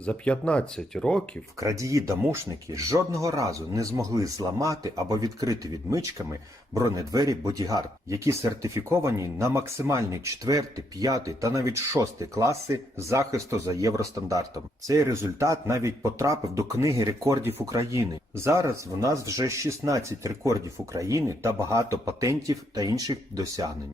За 15 років крадії-дамушники жодного разу не змогли зламати або відкрити відмичками бронедвері Бодігард, які сертифіковані на максимальний 4, 5 та навіть 6 класи захисту за євростандартом. Цей результат навіть потрапив до книги рекордів України. Зараз в нас вже 16 рекордів України та багато патентів та інших досягнень.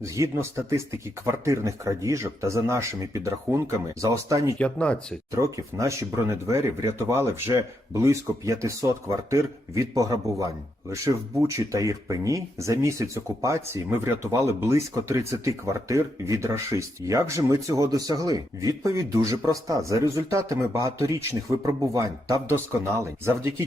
Згідно статистики квартирних крадіжок та за нашими підрахунками, за останні 15 років наші бронедвері врятували вже близько 500 квартир від пограбувань. Лише в Бучі та Ірпені за місяць окупації ми врятували близько 30 квартир від рашистів. Як же ми цього досягли? Відповідь дуже проста: за результатами багаторічних випробувань та вдосконалень, завдяки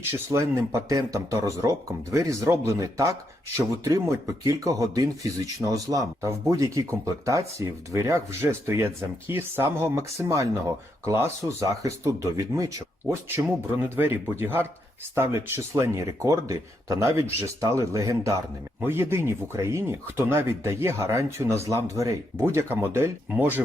численним патентам та розробкам, двері зроблені так, що витримують по кілька годин фізичного зламу. Та в будь-якій комплектації в дверях вже стоять замки самого максимального класу захисту до відмичок. Ось чому бронедвері Бодігард ставлять численні рекорди та навіть вже стали легендарними. Ми єдині в Україні, хто навіть дає гарантію на злам дверей. Будь-яка модель може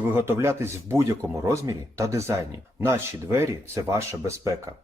виготовлятись в будь-якому розмірі та дизайні. Наші двері це ваша безпека.